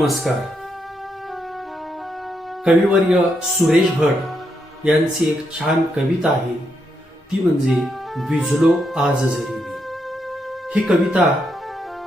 नमस्कार. कविवर्य सुरेश भट यांची एक छान कविता आहे. ती म्हणजे विजलो आज जरी मी. ही कविता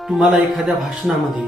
तुम्हाला एखाद्या भाषणामध्ये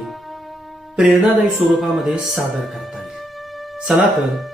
प्रेरणादायी स्वरूपामध्ये सादर करता येईल. चला तर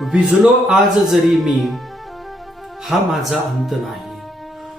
विजलो आज जरी मी हा माझा अंत नाही.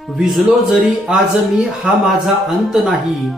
विजलो जरी आज मी हा माझा अंत नाही.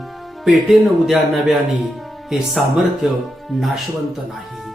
पेटेन उद्या नव्याने हे सामर्थ्य नाशवंत नाही.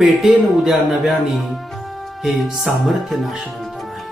पेटेन उद्या नव्याने हे सामर्थ्य नाशवंत नाही.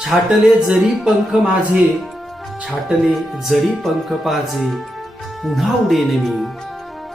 छाटले जरी पंख माझे छाटले जरी पंख पाजे पुन्हा उडेन मी.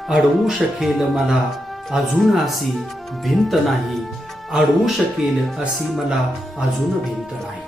अडवू शकेल मला अजून अशी भिंत नाही. अडवू शकेल अशी मला अजून भिंत नाही.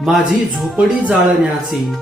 माझी झोपडी जाळण्याचे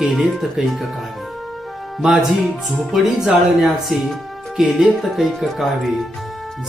केलेत कैक कावे माझी झोपडी जाळण्याचे केले कैक कावे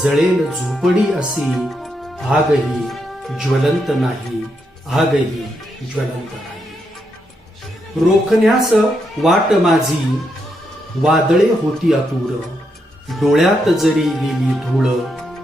जळेल झोपडी अशी आगही ज्वलंत नाही आगही ज्वलंत नाही. रोखण्यास वाट माझी वादळे होती अतुर डोळ्यात जरी गेली धूळ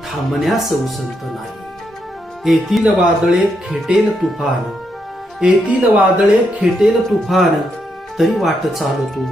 थांबण्यास उसंत नाही. येतील वादळे खेटेल तुफान येतील वादळे खेटेल तुफान तरी वाट चालतो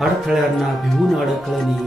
अडथळ्यांना भिवून अडकळणी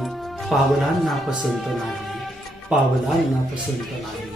पावलांना पसंत नाही पावलांना पसंत नाही.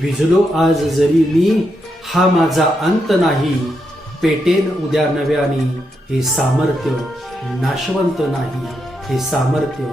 विजलो आज जरी मी हा माझा अंत नाही. पेटेन उद्या नव्याने हे सामर्थ्य नाशवंत नाही हे सामर्थ्य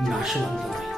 नाशवंत नाही.